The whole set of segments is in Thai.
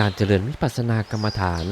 การเจริญวิปัสสนากรรมฐาน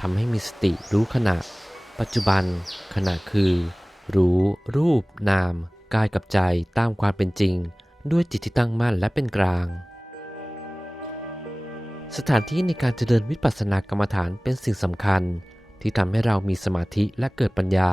ทำให้มีสติรู้ขณะ ปัจจุบันขณะคือ รู้รูป นาม กายกับใจตามความเป็นจริง ด้วยจิตที่ตั้งมั่นและเป็นกลาง สถานที่ในการเจริญวิปัสสนากรรมฐานเป็นสิ่งสำคัญ ที่ทำให้เรามีสมาธิและเกิดปัญญา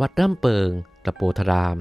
วัดร่ำเปิงตะโปธาราม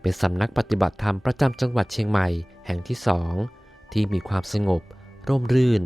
เป็นสำนักปฏิบัติธรรมประจำจังหวัดเชียงใหม่แห่งที่สองที่มีความสงบ ร่มรื่น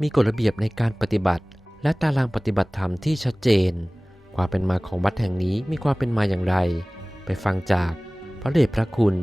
มีกฎระเบียบในการปฏิบัติ และตารางปฏิบัติธรรมที่ชัดเจน ความเป็นมาของวัดแห่งนี้มีความเป็นมาอย่างไร ไปฟังจากพระเดชพระคุณ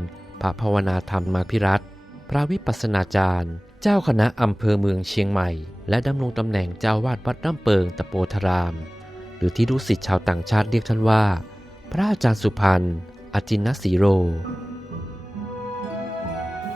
พระภาวนาธรรมมาพิรัตพระวิปัสสนาจารย์ เจ้าคณะอำเภอเมืองเชียงใหม่ และดำรงตำแหน่งเจ้าวาดวัดร่ำเปิงตะโปธาราม หรือที่รู้สิทธิ์ชาวต่างชาติเรียกท่านว่า พระอาจารย์สุพรรณอจินนสีโร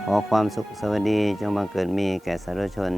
ขอความสุขสวัสดีจงมาเกิดมีแก่สาธุชน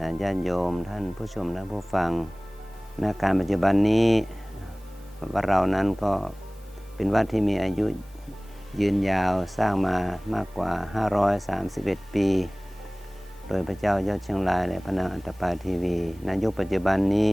ญาติโยมท่านผู้ชมและผู้ฟังณการปัจจุบันนี้วัดเรานั้นก็เป็นวัดที่มีอายุยืนยาวสร้างมามากกว่า 531 ปี โดยพระเจ้ายอดเชียงรายและพระนางอันตปาทีวีในยุคปัจจุบันนี้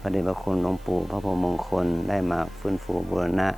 พระเดชพระคุณหลวงปู่พระพรหมมงคลได้มาฟื้นฟูบูรณะ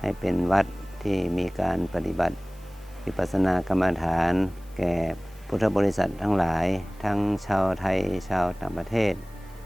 ให้เป็นวัดที่มีการปฏิบัติวิปัสสนากรรมฐานแก่ พุทธบริษัททั้งหลาย ทั้งชาวไทยชาวต่างประเทศ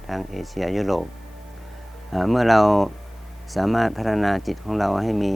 ทั้งเอเชียยุโรปเมื่อเราสามารถพัฒนาจิตของเราให้มี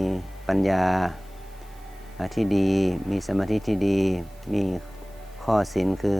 ปัญญาอ่าที่ดี มีสมาธิที่ดี มีข้อศีลคือ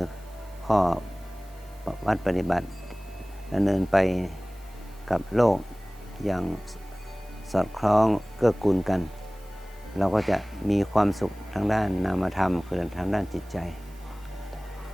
ข้อวัดปฏิบัติดำเนินไปกับโลกอย่างสอดคล้องเกื้อกูลกัน เราก็จะมีความสุขทางด้านนามธรรม คือทางด้านจิตใจ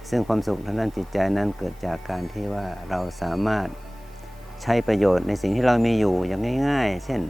ซึ่งความสุขทางด้านจิตใจนั้นเกิดจากการที่ว่าเราสามารถใช้ประโยชน์ในสิ่งที่เรามีอยู่อย่างง่าย ๆ เช่น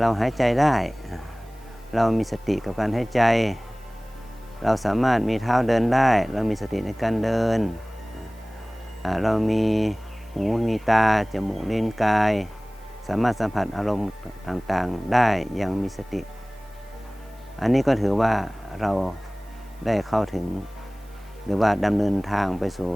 เราหายใจได้ เรามีสติกับการหายใจ เราสามารถมีเท้าเดินได้ เรามีสติในการเดิน เรามีหูมีตา จมูกลิ้นกาย สามารถสัมผัสอารมณ์ต่างๆได้อย่างมีสติ อันนี้ก็ถือว่าเราได้เข้าถึง หรือว่าดำเนินทางไปสู่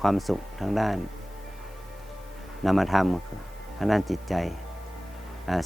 ความสุขทางด้าน นามธรรมทางด้านจิตใจ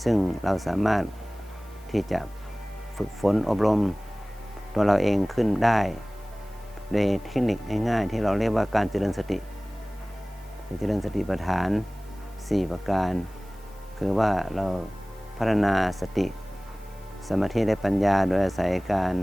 ซึ่งเราสามารถที่จะฝึกฝนอบรมตัวเราเองขึ้นได้ โดยเทคนิคง่ายๆที่เราเรียกว่าการเจริญสติเจริญสติปัฏฐาน 4 ประการ คือว่าเราพัฒนาสติ สมาธิและปัญญาโดยอาศัยการ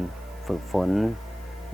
ฝึกฝน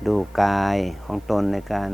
ดูกายของตนในการ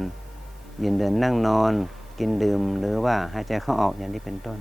ยืนเดินนั่งนอนกินดื่ม หรือว่าหายใจเข้าออกอย่างนี้เป็นต้น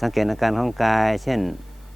สังเกตอาการของกาย เช่น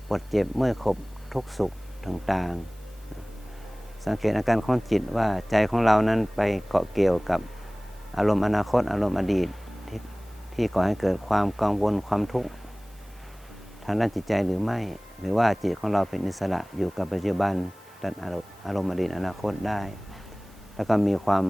ปวดเจ็บเมื่อยขบทุกข์สุขต่างๆ สังเกตอาการของจิตว่าใจของเรานั้นไปเกาะเกี่ยวกับอารมณ์อนาคตอารมณ์อดีตที่ที่ก่อให้เกิดความกังวลความทุกข์ทางด้านจิตใจหรือไม่ หรือว่าจิตของเราเป็นอิสระอยู่กับปัจจุบันด้านอารมณ์อารมณ์อดีตอนาคตได้ แล้วก็มีความ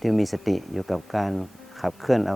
ที่มีสติอยู่กับการขับเคลื่อนเอา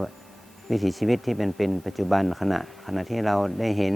วิถีชีวิตที่เป็นเป็นปัจจุบันขณะขณะที่เราได้เห็น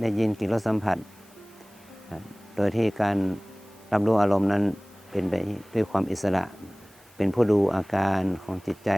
ได้ยินกลิ่นรสสัมผัส โดยที่การรับรู้อารมณ์นั้นเป็นไปด้วยความอิสระ เป็นผู้ดูอาการของจิตใจ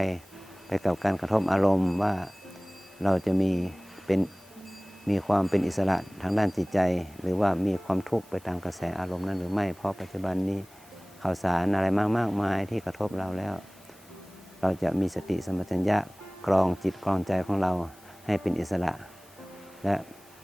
ไปกับการกระทบอารมณ์ว่าเราจะมีเป็นมีความเป็นอิสระทางด้านจิตใจ หรือว่ามีความทุกข์ไปตามกระแสอารมณ์นั้นหรือไม่เพราะปัจจุบันนี้ ข่าวสารอะไรมากมากมายที่กระทบเราแล้ว เราจะมีสติสมปชัญญะกรองจิตกรองใจของเราให้เป็นอิสระ และ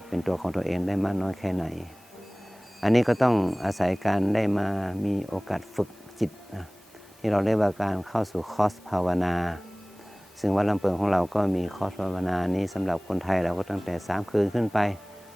เป็นตัวของตัวเองได้มากน้อยแค่ไหน อันนี้ก็ต้องอาศัยการได้มามีโอกาสฝึกจิต ที่เราเรียกว่าการเข้าสู่คอสภาวนา ซึ่งวัดลำเปิงของเราก็มีคอสภาวนานี้สำหรับคนไทยเราก็ตั้งแต่ 3 คืนขึ้นไป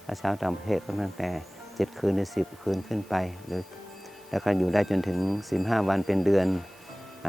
ถ้าชาวต่างประเทศก็ตั้งแต่ 7 คืนหรือ 10 คืนขึ้นไปหรือ แล้วก็อยู่ได้จนถึง 15 วันเป็นเดือนอ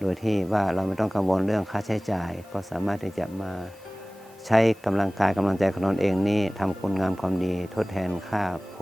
โดยที่ว่าเราไม่ต้องกังวลเรื่องค่าใช้จ่าย ก็สามารถที่จะมาใช้กำลังกายกำลังใจของตนเองนี่ทำคุณงามความดีทดแทนค่าโภ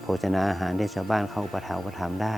โภชนาอาหารที่ชาวบ้านเขาประทานอุประทามได้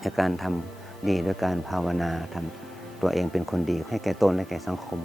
ในการทำดีด้วยการภาวนาทำตัวเองเป็นคนดีให้แก่ตนและแก่สังคม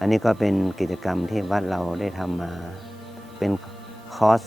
อันนี้ก็เป็นกิจกรรมที่วัดเราได้ทำมาเป็นคอร์ส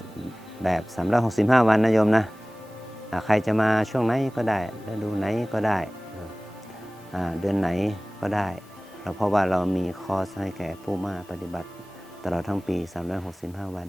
แบบ 365 วันนะโยมนะใครจะมาช่วงไหนก็ได้ฤดูไหนก็ได้ เดือนไหนก็ได้ เราเพราะว่าเรามีคอร์สให้แก่ผู้มาปฏิบัติตลอดทั้งปี 365 วัน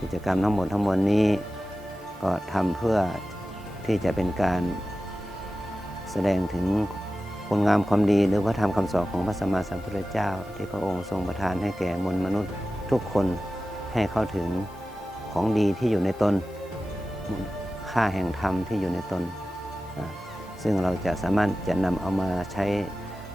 กิจกรรมทั้งหมดทั้งมวลนี้ก็ทำเพื่อที่จะเป็นการแสดงถึงคุณงามความดีหรือพระธรรมคำสอนของพระสัมมาสัมพุทธเจ้า ที่พระองค์ทรงประทานให้แก่มวลมนุษย์ทุกคนให้เข้าถึง ของดีที่อยู่ในตนค่าแห่งธรรมที่อยู่ในตน ซึ่งเราจะสามารถจะนำเอามาใช้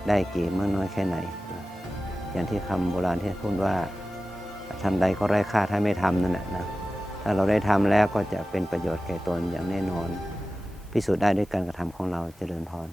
ได้กี่มากน้อยแค่ไหน อย่างที่คำโบราณที่พูดว่าทำใดก็ไร้ค่าถ้าไม่ทำนั่นแหละนะถ้าเราได้ทำแล้วก็จะเป็นประโยชน์แก่ตนอย่างแน่นอน พิสูจน์ได้ด้วยการกระทำของเราเจริญพร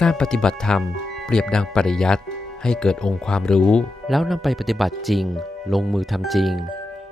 การปฏิบัติธรรมเปรียบดังปริยัติ ให้เกิดองค์ความรู้ แล้วนำไปปฏิบัติจริง ลงมือทำจริง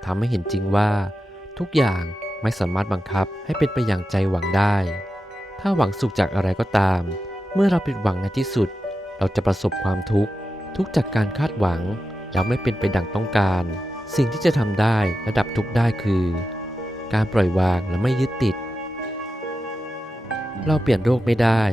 ทำให้เห็นจริงว่า ทุกอย่างไม่สามารถบังคับให้เป็นไปอย่างใจหวังได้ ถ้าหวังสุขจากอะไรก็ตาม เมื่อเราผิดหวังในที่สุด เราจะประสบความทุกข์ ทุกจากการคาดหวังแล้วไม่เป็นไปดังต้องการ สิ่งที่จะทำได้ระดับทุกได้คือ การปล่อยวางและไม่ยึดติด เราเปลี่ยนโรคไม่ได้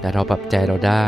แต่เราปรับใจเราได้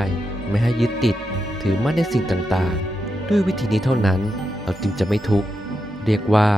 ไม่ให้ยึดติด ถือมั่นในสิ่งต่างๆ ด้วยวิธีนี้เท่านั้นเราจึงจะไม่ทุกข์เรียกว่า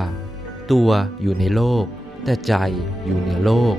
ตัวอยู่ในโลก แต่ใจอยู่เหนือโลก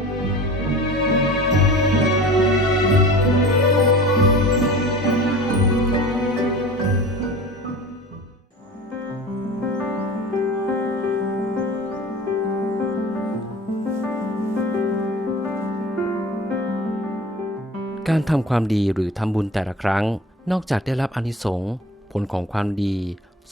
การทำความดีหรือทำบุญแต่ละครั้ง นอกจากได้รับอนิสงส์ผลของความดี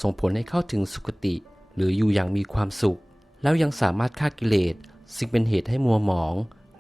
ส่งผลให้เข้าถึงสุคติ หรืออยู่อย่างมีความสุข แล้วยังสามารถฆ่ากิเลสซึ่งเป็นเหตุให้มัวหมอง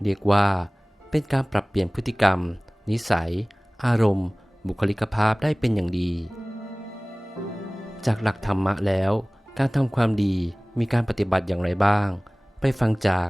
เรียกว่า เป็นการปรับเปลี่ยนพฤติกรรม นิสัย อารมณ์ บุคลิกภาพได้เป็นอย่างดี จากหลักธรรมะแล้ว การทำความดีมีการปฏิบัติอย่างไรบ้าง ไปฟังจาก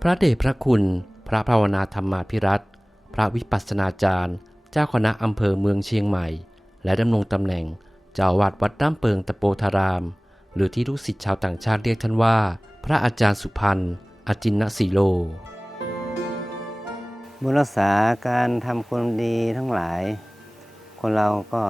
พระเดชพระคุณ พระภาวนาธรรมาภิรัตพระวิปัสสนาจารย์ เจ้าคณะอำเภอเมืองเชียงใหม่ และดำรงตำแหน่งเจ้าวาดวัดด้ามเปิงตะโปธาราม หรือที่ลูกศิษย์ชาวต่างชาติเรียกท่านว่า พระอาจารย์สุพันธ์อจินนสีโล บุญรักษาการทำความดีทั้งหลาย คนเราก็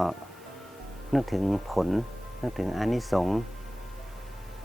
นึกถึงผล นึกถึงอนิสงส์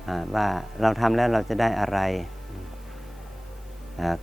อ่าว่าเราทำแล้วเราจะได้อะไร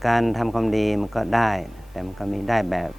การทำความดีมันก็ได้ แต่มันก็มีได้แบบ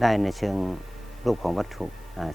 ได้ในเชิงรูปของวัตถุ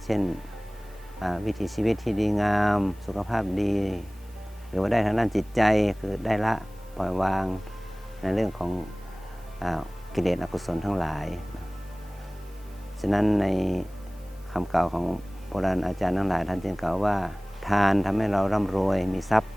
เช่นวิถีชีวิตที่ดีงาม สุขภาพดี หรือว่าได้ทางด้านจิตใจคือได้ละปล่อยวางในเรื่องของอกิเลสอกุศลทั้งหลาย ฉะนั้นในคำกล่าวของโบราณอาจารย์ทั้งหลายท่านจึงกล่าวว่า ทานทำให้เราร่ำรวยมีทรัพย์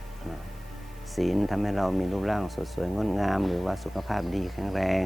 ศีลทำให้เรามีรูปร่างสดสวยงดงาม หรือว่าสุขภาพดีแข็งแรง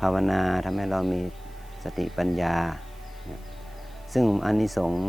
ภาวนาทำให้เรามี สติปัญญา ซึ่งอานิสงส์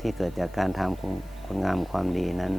ที่เกิดจากการทำคุณคณงามความดีนั้น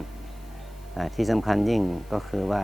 ที่สำคัญยิ่งก็คือว่า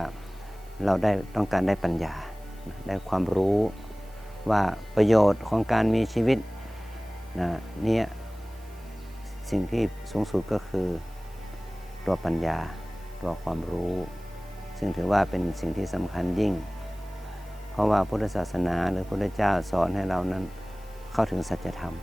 เราได้ต้องการได้ปัญญา ได้ความรู้ว่าประโยชน์ของการมีชีวิตนะนี่สิ่งที่สูงสุดก็คือตัวปัญญา ตัวความรู้ ซึ่งถือว่าเป็นสิ่งที่สำคัญยิ่ง เพราะว่าพุทธศาสนาหรือพระพุทธเจ้าสอนให้เรานั้น เข้าถึงสัจธรรม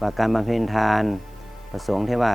ว่าการบำเพ็ญทานประสงค์ที่ว่า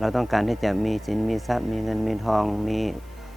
เราต้องการที่จะมีสินมีทรัพย์ มีเงินมีทอง มี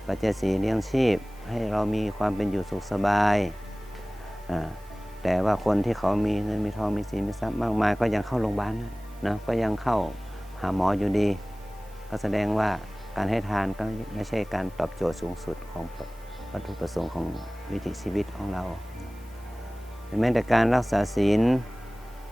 ปัจจัยสีเลี้ยงชีพ ให้เรามีความเป็นอยู่สุขสบาย แต่ว่าคนที่เขามีเงินมีทองมีสินมีทรัพย์มากมาย ก็ยังเข้าโรงพยาบาลนะนะก็ยังเข้าหาหมออยู่ดี ก็แสดงว่าการให้ทานก็ไม่ใช่การตอบโจทย์สูงสุดของวัตถุประสงค์ของวิถีชีวิตของเรา แม้แต่การรักษาศีล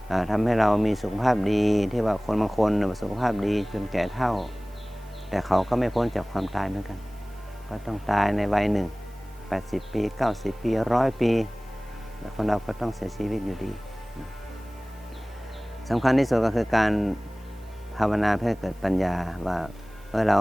อ่าทำให้เรามีสุขภาพดีที่ว่าคนบางคนสุขภาพดีจนแก่เท่า แต่เขาก็ไม่พ้นจากความตายเหมือนกัน ก็ต้องตายในวัยหนึ่ง80 ปี 90 ปีร้อยปีแล้วคนเราก็ต้องเสียชีวิตอยู่ดีสำคัญที่สุดก็คือการภาวนาเพื่อเกิดปัญญาว่าเมื่อเรา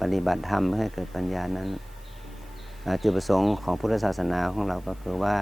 ปฏิบัติธรรมเพื่อเกิดปัญญานั้น จุดประสงค์ของพุทธศาสนาของเราก็คือว่า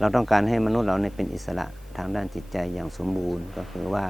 เราต้องการให้มนุษย์เราเนี่ยเป็นอิสระทางด้านจิตใจอย่างสมบูรณ์ ก็คือว่า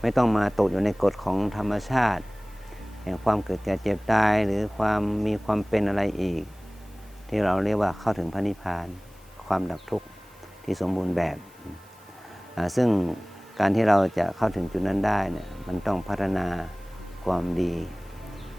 ไม่ต้องมาตกอยู่ในกฎของธรรมชาติแห่งความเกิดแก่เจ็บตายหรือความมีความเป็นอะไรอีก ที่เราเรียกว่าเข้าถึงพระนิพพาน ความดับทุกข์ที่สมบูรณ์แบบซึ่งการที่เราจะเข้าถึงจุดนั้นได้เนี่ยมันต้องพัฒนาความดี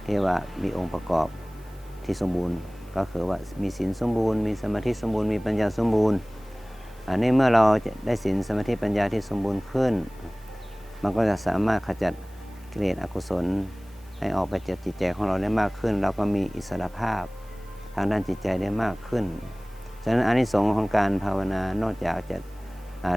ที่ว่ามีองค์ประกอบที่สมบูรณ์ ก็คือว่ามีศีลสมบูรณ์ มีสมาธิสมบูรณ์มีปัญญาสมบูรณ์ อันนี้เมื่อเราได้ศีลสมาธิปัญญาที่สมบูรณ์ขึ้น มันก็จะสามารถขจัดกิเลสอกุศล ให้ออกไปจากจิตใจของเราได้มากขึ้น เราก็มีอิสรภาพทางด้านจิตใจได้มากขึ้น ฉะนั้นอานิสงส์ของการภาวนานอกจากจะ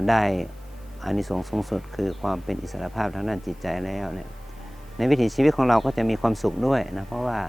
ได้อานิสงส์สูงสุด คือความเป็นอิสรภาพทางด้านจิตใจแล้วเนี่ยในวิถีชีวิตของเราก็จะมีความสุขด้วยนะเพราะว่า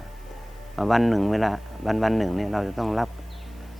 วันหนึ่งเวลาวันวันหนึ่งเนี่ยเราจะต้องรับ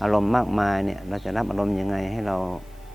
อารมณ์มากมายเนี่ยเราจะรับอารมณ์ยังไงให้เรา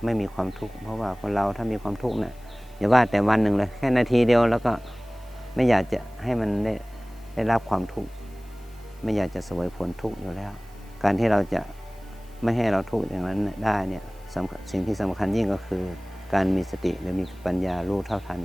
ไม่มีความทุกข์เพราะว่าคนเราถ้ามีความทุกข์เนี่ยอย่าว่าแต่วันหนึ่งเลยแค่นาทีเดียวแล้วก็ไม่อยากจะให้มันได้ได้รับความทุกข์ไม่อยากจะเสวยผลทุกข์อยู่แล้ว การที่เราจะไม่ให้เราทุกข์อย่างนั้นได้เนี่ยสิ่งที่สำคัญยิ่งก็คือ การมีสติหรือมีปัญญารู้เท่าทัน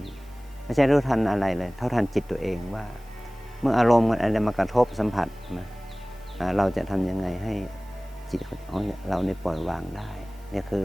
ไม่ใช่รู้ทันอะไรเลย เท่าทันจิตตัวเองว่า เมื่ออารมณ์อะไรมากระทบสัมผัสมาอ่าเราจะทำยังไงให้ จิตของเราเนี่ยปล่อยวางได้เนี่ยคือ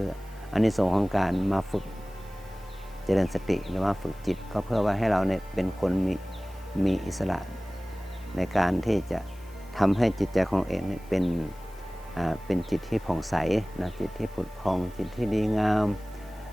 อันนี้ส่งของการมาฝึกเจริญสติหรือว่าฝึกจิต ก็เพื่อว่าให้เราเนี่ยเป็นคนมีมีอิสระ ในการที่จะทำให้จิตใจของเองเนี่ยเป็นอ่าเป็นจิตที่ผ่องใสนะจิตที่ผุดพองจิตที่ดีงาม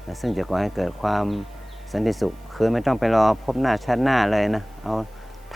นะซึ่งจะก่อให้เกิดความสันติสุข คือไม่ต้องไปรอพบหน้าชาติหน้าเลยนะเอา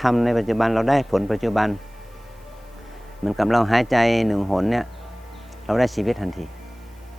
ทำในปัจจุบันเราได้ผลปัจจุบัน เหมือนกับเราหายใจหนึ่งหนเนี่ย เราได้ชีวิตทันที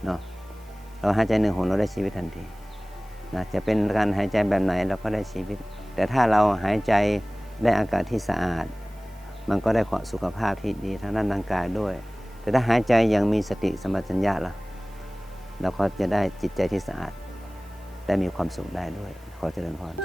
เนาะเราหายใจหนึ่งหนเราได้ชีวิตทันทีนะจะเป็นการหายใจแบบไหนเราก็ได้ชีวิต แต่ถ้าเราหายใจได้อากาศที่สะอาด มันก็ได้ความสุขภาพที่ดีทั้งด้านร่างกายด้วย แต่ถ้าหายใจยังมีสติสมปชัญญะล่ะเราก็จะได้จิตใจที่สะอาดได้มีความสุขได้ด้วย ขอเจริญพร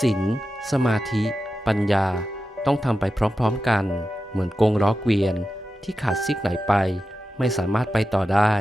ศีลสมาธิ ปัญญา ต้องทำไปพร้อมๆกัน เหมือนกงล้อเกวียนที่ขาดซิกไหนไป ไม่สามารถไปต่อได้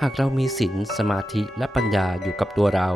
หากเรามีศีลสมาธิและปัญญาอยู่กับตัวเรา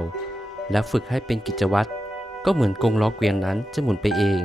และฝึกให้เป็นกิจวัตรก็เหมือนกงล้อเกวียนนั้นจะหมุนไปเอง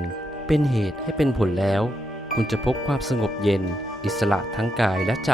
เป็นเหตุให้เป็นผลแล้ว คุณจะพบความสงบเย็น อิสระทั้งกายและใจ